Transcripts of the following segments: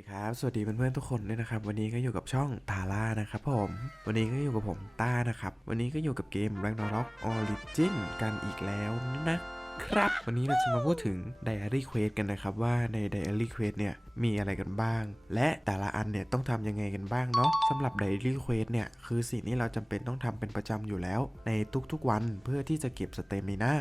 ดีครับสวัสดีเพื่อนๆทุกคนด้วยนะครับ วันนี้ก็อยู่กับช่องทาร่านะครับผม วันนี้ก็อยู่กับผมต้านะครับ วันนี้ก็อยู่กับเกม Ragnarok Origin กันอีกแล้วนะ ครับ วันนี้เราจะมาพูดถึง Diary Quest กันนะครับ ว่าใน Diary Quest เนี่ยมีอะไรกันบ้าง และแต่ละอันเนี่ยต้องทำยังไงกันบ้างเนาะสำหรับ Diary Quest เนี่ยคือสิ่งที่เราจำเป็นต้องทำเป็นประจำอยู่แล้ว ในทุกๆวันเพื่อที่จะเก็บสเตมิน่า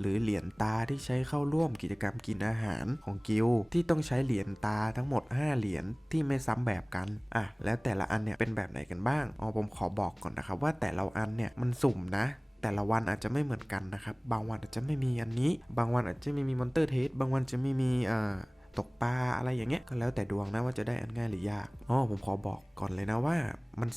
หรือเหรียญตาที่ใช้เข้าร่วมกิจกรรมกินอาหารของกิลที่ต้องใช้เหรียญตาทั้งหมด 5 เหรียญที่ไม่ซ้ำแบบกันอะแล้วแต่ละอันเนี่ยเป็นแบบไหนกันบ้างอ๋อผมขอบอกก่อนนะครับว่าแต่ละอันเนี่ยมันสุ่มนะ แต่ละวันอาจจะไม่เหมือนกันนะครับ บางวันอาจจะไม่มีอันนี้ บางวันอาจจะไม่มีมอนเตอร์เทสบางวันจะไม่มีอ่อตกปลาอะไรอย่างเงี้ยก็แล้วแต่ดวงนะว่าจะได้อันง่ายหรือยากอ๋อผมขอบอกก่อนเลยนะว่า มัน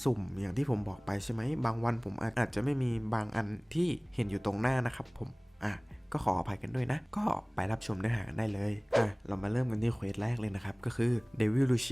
สุ่มอย่างที่ผมบอกไปใช่ไหมบางวันผมอาจจะไม่มีบางอันที่เห็นอยู่ตรงหน้านะครับ ผมอะก็ขออภัยกันด้วยนะ ก็ไปรับชมเนื้อหากันได้เลยอะเรามาเริ่มกันที่เควสแรกเลยนะครับ ก็คือเดวิลุช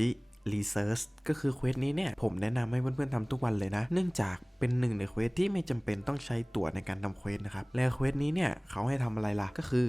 Devil Luci Research ก็คือเควสนี้เนี่ย ผมแนะนำให้เพื่อนๆทำทุกวันเลยนะ เนื่องจากเป็นหนึ่งในเควสที่ไม่จำเป็นต้องใช้ตั๋วในการทำเควสนะครับ และเควสนี้เนี่ยเขาให้ทำอะไรล่ะ ก็คือ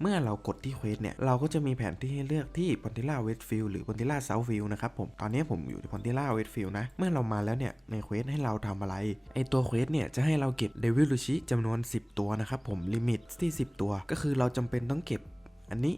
เมื่อเรากดที่เควสเนี่ย เราก็จะมีแผนที่ให้เลือกที่พอนติล่าเวสฟิลหรือพอนติล่าเซาฟิลนะครับผม ตอนนี้ผมอยู่ที่พอนติล่าเวสฟิลนะ เมื่อเรามาแล้วเนี่ย ในเควสให้เราทำอะไร ไอตัวเควสเนี่ยจะให้เราเก็บเดวิลลูชิจำนวน 10 ตัวนะครับผม ลิมิตที่ 10 ตัว ก็คือเราจำเป็นต้องเก็บอันนี้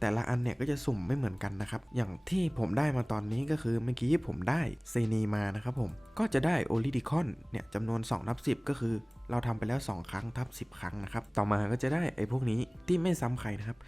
แต่ละอันเนี่ยก็จะสุ่มไม่เหมือนกันนะครับ อย่างที่ผมได้มาตอนนี้ก็คือเมื่อกี้ผมได้เซนีมานะครับผมก็จะได้โอลิดิคอนเนี่ยจำนวน2นับ10 ก็คือเราทำไปแล้ว 2 ครั้งทับ 10 ครั้งนะครับ ต่อมาก็จะได้ไอ้พวกนี้ที่ไม่ซ้ำใครนะครับ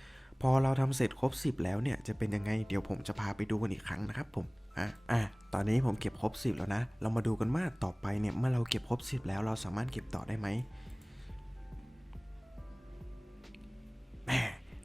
พอเราทำเสร็จครบ 10 แล้วเนี่ยจะเป็นยังไงเดี๋ยวผมจะพาไปดูกันอีกครั้งนะครับผมอะอะตอนนี้ผมเก็บครบ 10 แล้วนะ เรามาดูกันว่าต่อไปเนี่ยเมื่อเราเก็บครบ 10 แล้วเราสามารถเก็บต่อได้ไหม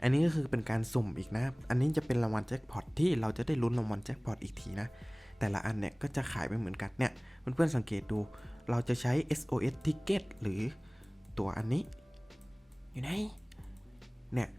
อันนี้ก็คือเป็นการสุ่มอีกนะ อันนี้จะเป็นรางวัลแจ็คพอตที่เราจะได้ลุ้นรางวัลแจ็คพอตอีกทีนะ แต่ละอันเนี่ยก็จะขายไม่เหมือนกันเนี่ยเพื่อนๆสังเกตดู เราจะใช้ SOS Ticket หรือตัวอันนี้ อยู่ไหน เนี่ย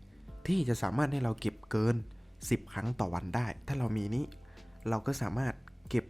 ที่จะสามารถให้เราเก็บเกิน 10 ครั้งต่อวันได้ ถ้าเรามีนี้ เราก็สามารถเก็บ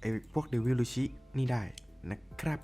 ไอ้พวกเดวิลลูชินี่ได้นะครับ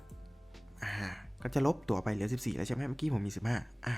อ่า ก็จะลบตัวไปเหลือ 14 แล้วใช่ไหมเมื่อกี้ผมมี 15 อะ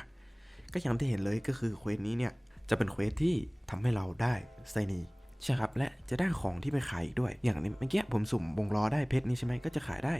ก็อย่างที่เห็นเลยก็คือเควสนี้เนี่ยจะเป็นเควสที่ทำให้เราได้ไซนีใช่ครับ และจะได้ของที่ไปขายอีกด้วย อย่างนี้เมื่อกี้ผมสุ่มวงล้อได้เพชรนี้ใช่ไหมก็จะขายได้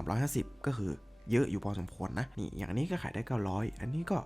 1,350 ก็คือเยอะอยู่พอสมควรนะ นี่อย่างนี้ก็ขายได้ 900 อันนี้ก็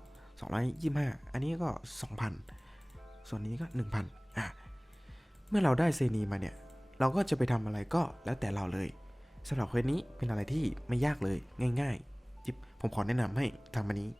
225 อันนี้ก็ 2,000 ส่วนนี้ก็ 1,000อะเมื่อเราได้เซนีมาเนี่ย เราก็จะไปทำอะไรก็แล้วแต่เราเลยสำหรับเควสนี้เป็นอะไรที่ไม่ยากเลยง่ายๆจิบผมขอแนะนำให้ทำอันนี้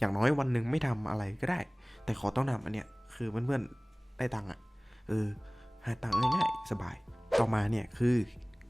อย่างน้อยวันหนึ่งไม่ทำอะไรก็ได้ แต่ขอต้องทำอันเนี้ยคือเพื่อนๆได้ตังค์อะเออหาตังค์ง่ายๆสบาย ต่อมาเนี่ยคือ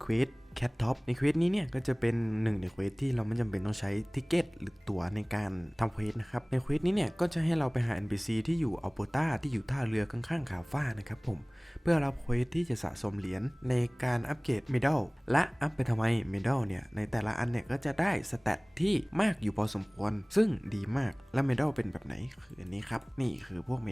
เควสแคทท็อปในเควสนี้เนี่ยก็จะเป็นหนึ่งในเควสที่เราไม่จำเป็นต้องใช้ทิเกตหรือตั๋วในการทำเควสนะครับ ในเควสนี้เนี่ยก็จะให้เราไปหา NPC ที่อยู่อัลโปตาที่อยู่ท่าเรือข้างๆคาฟ้านะครับผม เพื่อรับเควสที่จะสะสมเหรียญในการอัปเกรดเมดัลและอัพไปทำไมเมดัลเนี่ยในแต่ละอันเนี่ยก็จะได้สเตตที่มากอยู่พอสมควร ซึ่งดีมากและเมดัลเป็นแบบไหนคืออันนี้ครับนี่คือพวกเม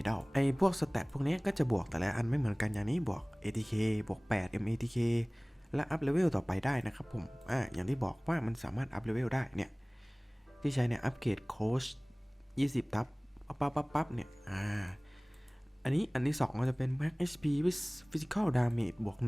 ดัลไอพวกสเตตพวกนี้ก็จะบวกแต่ละอันไม่เหมือนกันอย่างนี้บวก ATK บวก 8 MATK และอัพเลเวลต่อไปได้นะครับผม อ่า อย่างที่บอกว่ามันสามารถอัพเลเวลได้เนี่ย ที่ใช้เนี่ยอัปเกรดโค้ช20 ทับปั๊บปั๊บปั๊บเนี่ย อ่า อันนี้อันที่ 2 ก็จะเป็น max HP with physical damage บวก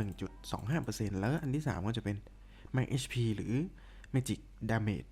1.25%แล้วอันที่ 3 ก็จะเป็น max HP หรือ magic damage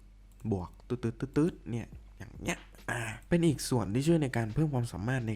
บวกตืดตืดตืดตืดเนี่ย อย่างเงี้ย อ่า เป็นอีกส่วนที่ช่วยในการเพิ่มความสามารถใน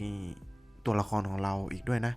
ตัวละครของเราอีกด้วยนะ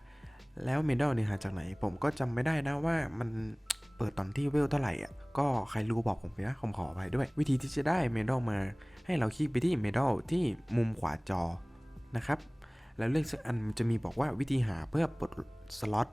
แล้วเมดัลเนี่ยหาจากไหน ผมก็จำไม่ได้นะว่ามันเปิดตอนที่เวลเท่าไหร่อะ ก็ใครรู้บอกผมไปนะผมขอไปด้วย วิธีที่จะได้เมดัลมา ให้เราคลิกไปที่เมดัลที่มุมขวาจอนะครับ แล้วเลขสักอันมันจะมีบอกว่าวิธีหาเพื่อปลดสล็อต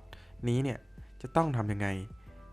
นี้เนี่ยจะต้องทำยังไง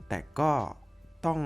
แต่ก็ต้อง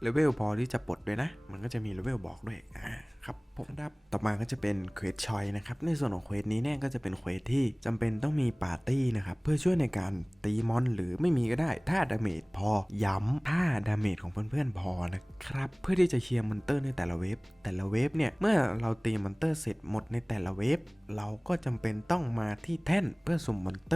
เลเวลพอที่จะปลดด้วยนะ มันก็จะมีเลเวลบอกด้วยอ่าครับผมครับต่อมาก็จะเป็นเควสชอยนะครับ ในส่วนของเควสนี้เนี่ยก็จะเป็นเควสที่จำเป็นต้องมีปาร์ตี้นะครับ เพื่อช่วยในการตีมอนหรือไม่มีก็ได้ ถ้าดาเมจพอย้ำถ้าดาเมจของเพื่อนๆพอนะครับ เพื่อที่จะเคลียร์มอนเตอร์ในแต่ละเวฟแต่ละเวฟเนี่ย เมื่อเราตีมอนเตอร์เสร็จหมดในแต่ละเวฟเราก็จำเป็นต้องมาที่แท่นเพื่อสุ่มมอนเต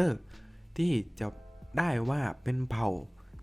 อร์ ที่จะได้ว่าเป็นเผ่า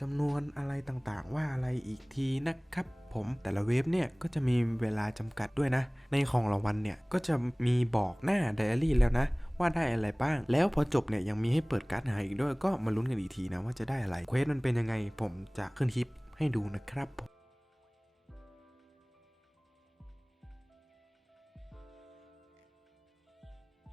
จำนวนอะไรต่างๆ ว่าอะไรอีกทีนะครับผมแต่ละเวฟเนี่ยก็จะมีเวลาจำกัดด้วยนะ ในของรางวัลเนี่ยก็จะมีบอกหน้าไดอารี่แล้วนะว่าได้อะไรบ้าง แล้วพอจบเนี่ยยังมีให้เปิดการ์ดหาอีกด้วยก็มาลุ้นกันอีกทีนะว่าจะได้อะไรเควสมันเป็นยังไงผมจะขึ้นคลิปให้ดูนะครับผม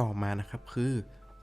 ต่อมานะครับคือ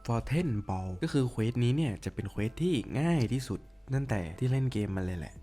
f o r t e n Ball ก็คือเควสนี้เนี่ยจะเป็นเควสที่ง่ายที่สุดตั้งแต่ที่เล่นเกมมาเลยแหละ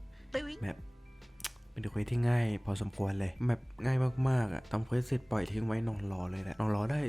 แบบ เป็นเควสที่ง่าย พอสมควรเลยแบบง่ายมากๆอะทำเควสเสร็จปล่อยทิ้งไว้นอนรอเลยแหละนอนรอได้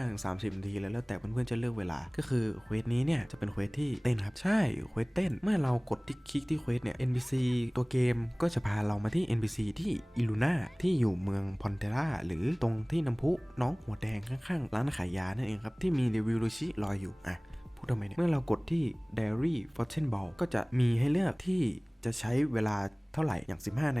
15-30นาทีแล้วแล้วแต่เพื่อนๆจะเลือกเวลา ก็คือเควสนี้เนี่ยจะเป็นเควสที่เต้นครับใช่เควสเต้น เมื่อเรากดที่คลิกที่เควสเนี่ย NPC ตัวเกมก็จะพาเรามาที่ NPC ที่อิลูน่าที่อยู่เมืองพอนเทราหรือตรงที่น้ำพุน้องหัวแดงข้างๆร้านขายยานั่นเองครับที่มีรีวิวลูชิรออยู่อะพูดทำไมเนี่ยเมื่อเรากดที่ Diary Fortune Ball ก็จะมีให้เลือกที่จะใช้เวลา เท่าไหร่อย่าง 15 น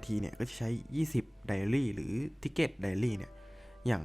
าทีเนี่ยก็จะใช้ 20 Diary หรือ Ticket Diary เนี่ยอย่าง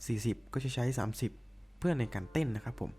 40 ก็จะใช้ 30 เพื่อในการเต้นนะครับผม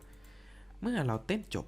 เมื่อเราเต้นจบ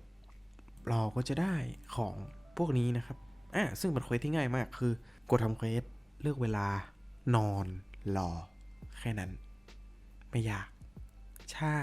เราก็จะได้ของพวกนี้นะครับอะซึ่งเป็นเควสที่ง่ายมากคือกดทำเควสเลือกเวลานอนรอแค่นั้น ไม่ยาก ใช่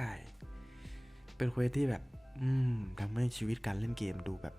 เป็นเควสที่แบบ อืมทำให้ชีวิตการเล่นเกมดูแบบ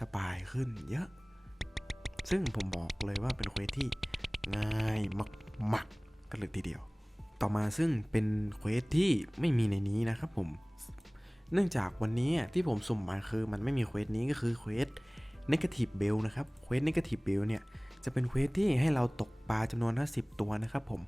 สบายขึ้นเยอะ ซึ่งผมบอกเลยว่าเป็นเควสที่ง่ายมากๆกันเลยทีเดียว ต่อมาซึ่งเป็นเควสที่ไม่มีในนี้นะครับผม เนื่องจากวันนี้ที่ผมสุ่มมาคือมันไม่มีเควสนี้ก็คือเควส Negative Bell นะครับเควส Negative Bell เนี่ยจะเป็นเควสที่ให้เราตกปลาจำนวน 50 ตัวนะครับผม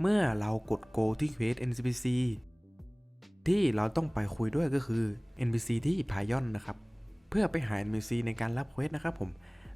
เมื่อเรากด Go ที่เควส NPC ที่เราต้องไปคุยด้วยก็คือ NPC ที่พายอนนะครับ เพื่อไปหา NPC ในการรับเควสนะครับผม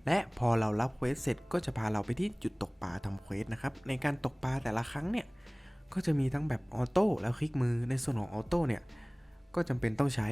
และพอเรารับเควสเสร็จก็จะพาเราไปที่จุดตกปลาทำเควสนะครับ ในการตกปลาแต่ละครั้งเนี่ยก็จะมีทั้งแบบออโต้แล้วคลิกมือในส่วนของออโต้เนี่ยก็จำเป็นต้องใช้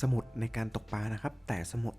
สมุดในการตกปลานะครับ แต่สมุด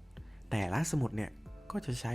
แต่ละสมุดเนี่ยก็จะใช้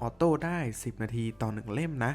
ออโต้ได้ 10 นาทีต่อหนึ่งเล่มนะ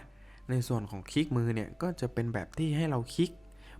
ในส่วนของคลิกมือเนี่ยก็จะเป็นแบบที่ให้เราคลิก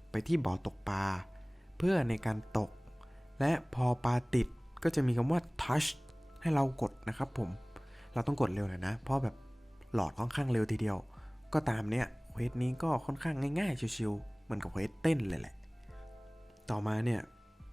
ไปที่บ่อตกปลาเพื่อในการตก และพอปลาติดก็จะมีคำว่า touch ให้เรากดนะครับผม เราต้องกดเร็วหน่อยนะ เพราะแบบหลอดค่อนข้างเร็วทีเดียว ก็ตามเนี่ยเควสนี้ก็ค่อนข้างง่ายๆ ชิวๆเหมือนกับเควสเต้นเลยแหละ ต่อมาเนี่ย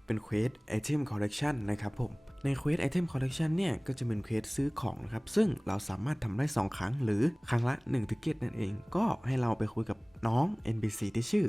เป็นเควส Item Collection นะครับผม ในเควส Item Collection เนี่ยก็จะเป็นเควสซื้อของนะครับ ซึ่งเราสามารถทำได้ 2 ครั้งหรือครั้งละ1ติเกตนั่นเอง ก็ให้เราไปคุยกับน้อง NPC ที่ชื่อ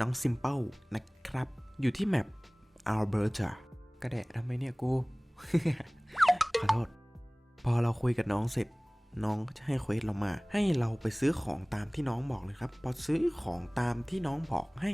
น้อง Simple นะครับ อยู่ที่แมป Alberta กระแดะทำไมเนี่ยกู ขอโทษ พอเราคุยกับน้องเสร็จ น้องก็จะให้เควสเรามา ให้เราไปซื้อของตามที่น้องบอกเลยครับ พอซื้อของตามที่น้องบอกให้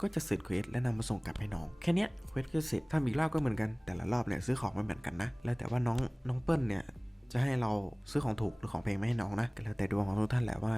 ก็จะเสร็จเควสและนำมาส่งกลับให้น้อง แค่เนี้ยเควสก็เสร็จทำอีกรอบก็เหมือนกันแต่ละรอบเนี่ยซื้อของไม่เหมือนกันนะ แล้วแต่ว่าน้องน้องเปิ้ลเนี่ยจะให้เราซื้อของถูกหรือของแพงไม่ให้น้องนะก็แล้วแต่ดวงของทุกท่านแหละว่า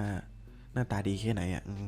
หน้าตาดีแค่ไหนอะอืม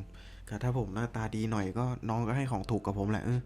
ก็ถ้าผมหน้าตาดีหน่อยก็น้องก็ให้ของถูกกับผมแหละเออ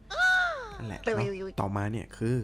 นั่นแหละเนาะต่อมาเนี่ยคือ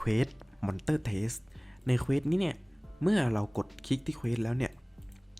Quest Monster Test ในเควสนี้เนี่ย เมื่อเรากดคลิกที่เควสแล้วเนี่ย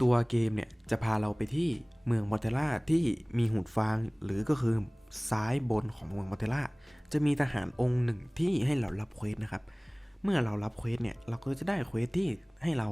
ตัวเกมเนี่ยจะพาเราไปที่เมืองมอเตล่าที่มีหูดฟางหรือก็คือซ้ายบนของเมืองมอเตล่าจะมีทหารองค์หนึ่งที่ให้เรารับเควสนะครับ เมื่อเรารับเควสเนี่ยเราก็จะได้เควสที่ให้เรา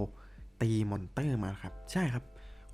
ตีมอนเตอร์มาครับ ใช่ครับ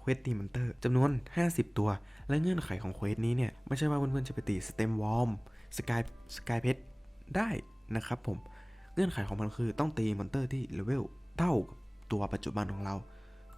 เควสตีมอนเตอร์จำนวน 50 ตัว และเงื่อนไขของเควสนี้เนี่ย ไม่ใช่ว่าเพื่อนๆจะไปตีสเต็มวอลสกายสกายเพชรได้นะครับผม เงื่อนไขของมันคือต้องตีมอนเตอร์ที่เลเวลเท่ากับตัวปัจจุบันของเรา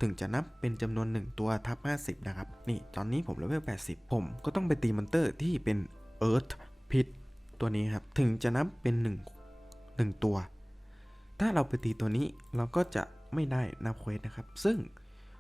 ถึงจะนับเป็นจำนวน 1 ตัวทับ 50 นะครับ นี่ตอนนี้ผมเลเวล 80 ผมก็ต้องไปตีมอนเตอร์ที่เป็น Earth Pit ตัวนี้ครับ ถึงจะนับเป็น 1 1 ตัว ถ้าเราไปตีตัวนี้เราก็จะไม่ได้นับเควสนะครับ ซึ่ง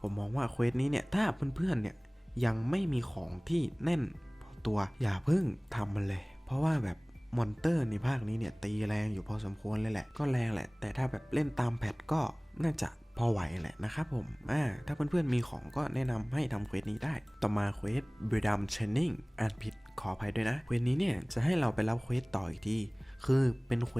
ผมมองว่าเควสนี้เนี่ยถ้าเพื่อนๆเนี่ยยังไม่มีของที่แน่นพอตัวอย่าเพิ่งทำมันเลย เพราะว่าแบบ มอนเตอร์ในภาคนี้เนี่ยตีแรงอยู่พอสมควรเลยแหละ ก็แรงแหละ แต่ถ้าแบบเล่นตามแพทก็น่าจะพอไหวแหละนะครับผม อ่า ถ้าเพื่อนๆมีของก็แนะนำให้ทำเควสนี้ได้ ต่อมาเควสบริดัมเชนนิงอ่านผิดขออภัยด้วยนะ เควสนี้เนี่ยจะให้เราไปรับเควสต่ออีกที คือเป็นเคว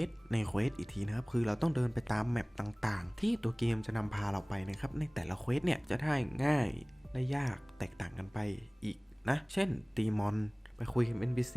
สในเควสอีกทีนะครับ คือเราต้องเดินไปตามแมปต่างๆ ที่ตัวเกมจะนำพาเราไปนะครับ ในแต่ละเควสเนี่ยจะได้ง่ายและยากแตกต่างกันไปอีกนะ เช่นตีมอน ไปคุยกับ NPC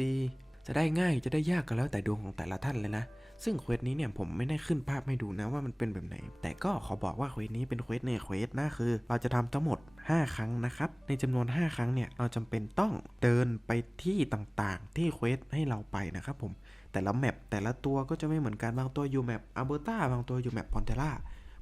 จะได้ง่ายจะได้ยากก็แล้วแต่ดวงของแต่ละท่านเลยนะ ซึ่งเควสนี้เนี่ยผมไม่ได้ขึ้นภาพให้ดูนะว่ามันเป็นแบบไหน แต่ก็ขอบอกว่าเควสนี้เป็นเควสในเควสนะคือ เราจะทำทั้งหมด 5 ครั้งนะครับ ในจำนวน 5 ครั้งเนี่ยเราจำเป็นต้องเดินไปที่ต่างๆ ที่เควสให้เราไปนะครับผม แต่ละแมปแต่ละตัวก็จะไม่เหมือนกันบางตัวอยู่แมปอัลเบอร์ตาบางตัวอยู่แมปพอนเทล่า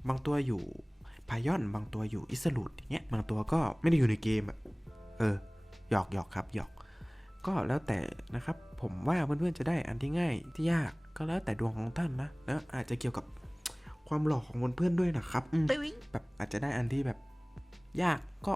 บางตัวอยู่พายอนบางตัวอยู่อิสลูดอย่างเงี้ยบางตัวก็ไม่ได้อยู่ในเกมอะเออหยอกหยอกครับหยอก ก็แล้วแต่นะครับ ผมว่าเพื่อนๆจะได้อันที่ง่ายที่ยากก็แล้วแต่ดวงของท่านนะแล้วอาจจะเกี่ยวกับความหลอกของเพื่อนๆด้วยนะครับอืมแบบอาจจะได้อันที่แบบยากก็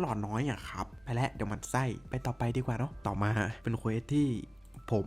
หลอดน้อยอะครับ ไปแล้วเดี๋ยวมันไส้ไปต่อไปดีกว่าเนาะต่อมาเป็นเควสที่ผม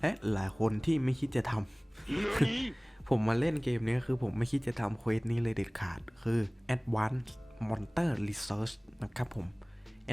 และหลายคนที่ไม่คิดจะทำผมมาเล่นเกมนี้คือผมไม่คิดจะทำเควสนี้เลยเด็ดขาด คือ Advanced Monster Research นะครับผม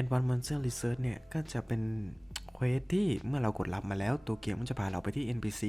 Advanced Monster Research เนี่ย ก็จะเป็นเควสที่เมื่อเรากดรับมาแล้วตัวเกมมันจะพาเราไปที่ NPC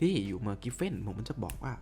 ที่อยู่เมืองกิฟเฟนผมมันจะบอกว่า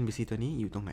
NPC ตัวนี้อยู่ตรงไหน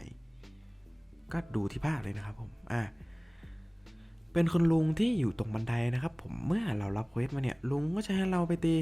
ก็ดูที่ภาพเลยนะครับผมอ่าเป็นคุณลุงที่อยู่ตรงบันไดนะครับผมเมื่อเรารับเควสมาเนี่ยลุงก็จะให้เราไปตี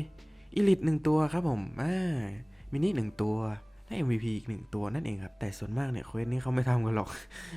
อีลิทหนึ่งตัวครับผมอ่ามินิหนึ่งตัวและ MVP อีกหนึ่งตัวนั่นเองครับ แต่ส่วนมากเนี่ยเควสนี้เขาไม่ทำกันหรอก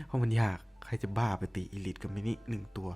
เพราะมันยาก ใครจะบ้าไปตีอีลิทกับมินิหนึ่งตัว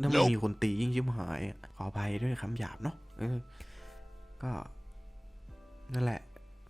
ถ้าไม่มีคนตียิ่งชิบหายขออภัยด้วยคำหยาบเนาะออก็นั่นแหละ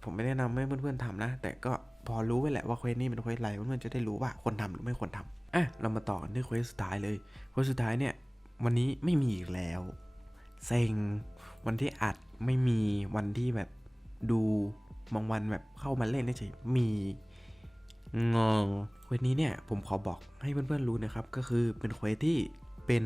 ผมไม่ได้นำให้เพื่อนๆทำนะ แต่ก็พอรู้ไว้แหละว่าเควสนี้เป็นเควสอะไรเพื่อนๆจะได้รู้ว่าควรทำหรือไม่ควรทำอะเรามาต่อกันที่เควสสุดท้ายเลยเควสสุดท้ายเนี่ย วันนี้ไม่มีอีกแล้วเซ็งวันที่อัดไม่มีวันที่แบบดูบางวันแบบเข้ามาเล่นเฉยมีงงเควสนี้เนี่ยผมขอบอกให้เพื่อนๆรู้นะครับ ก็คือเป็นเควสที่ เป็น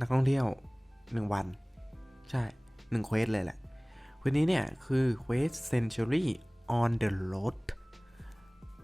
นักท่องเที่ยวหนึ่งวัน ใช่หนึ่งเควสเลยแหละเควสนี้เนี่ยคือเควส Century on the Road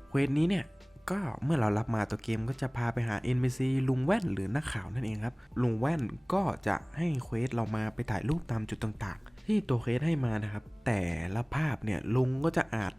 เควสนี้เนี่ยก็เมื่อเรารับมาตัวเกมก็จะพาไปหา NPC ลุงแว่นหรือนักข่าวนั่นเองครับ ลุงแว่นก็จะให้เควสเรามาไปถ่ายรูปตามจุดต่างๆ ที่ตัวเควสให้มานะครับ แต่ละภาพเนี่ยลุงก็จะอาจ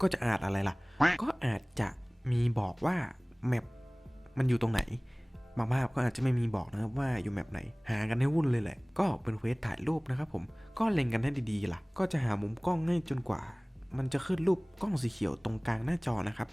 ก็จะอาจอะไรล่ะ ก็อาจจะมีบอกว่าแมปมันอยู่ตรงไหน บางภาพก็อาจจะไม่มีบอกนะครับว่าอยู่แมปไหน หากันให้วุ่นเลยแหละ ก็เป็นเควสถ่ายรูปนะครับผมก็เล็งกันให้ดีๆล่ะ ก็จะหามุมกล้องให้จนกว่า มันจะขึ้นรูปกล้องสีเขียวตรงกลางหน้าจอนะครับ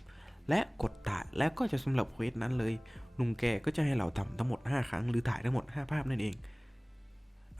และกดถ่ายแล้วก็จะสำหรับเควสนั้นเลยลุงแกก็จะให้เราทำทั้งหมด 5 ครั้งหรือถ่ายทั้งหมด 5 ภาพนั่นเอง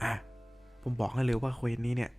อะผมบอกให้เลยว่าเควสนี้เนี่ย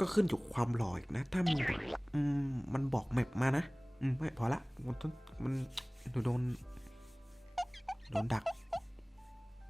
ก็ขึ้นอยู่ความหล่ออีกนะ ถ้ามันแบบอืมมันบอกแมปมานะ อืมไม่พอละ มันต้องมันหนูโดน โดนดัก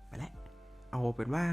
ไปแล้ว เอาเป็นว่า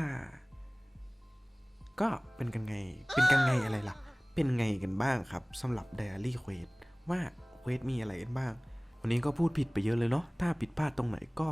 ก็เป็นกันไง เป็นกันไงอะไรล่ะ เป็นไงกันบ้างครับสำหรับ Diary Quest ว่าเควสมีอะไรกันบ้าง วันนี้ก็พูดผิดไปเยอะเลยเนาะ ถ้าผิดพลาดตรงไหนก็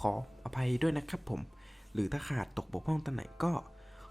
ขออภัยด้วยนะครับผม หรือถ้าขาดตกบกพร่องตรงไหนก็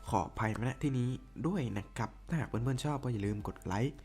ขออภัยมาณที่นี้ด้วยนะครับ ถ้าหากเพื่อนๆชอบก็อย่าลืมกดไลค์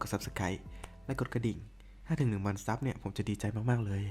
กด Subscribe และกดกระดิ่ง ถ้าถึงหนึ่งวันซับเนี่ย ผมจะดีใจมาก ๆ เลย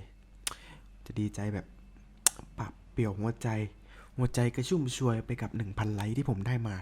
จะดีใจแบบปรับเปลี่ยวหัวใจ หัวใจกระชุ่มชวยไปกับ 1,000 ไลค์ที่ผมได้มา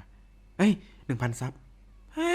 เอ้ยหนึ่งพันซับเฮ้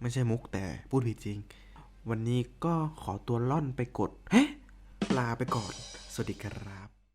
ไม่ใช่มุกแต่พูดผิดจริง วันนี้ก็ขอตัวล่อนไปกด เฮ้ลาไปก่อน สวัสดีครับ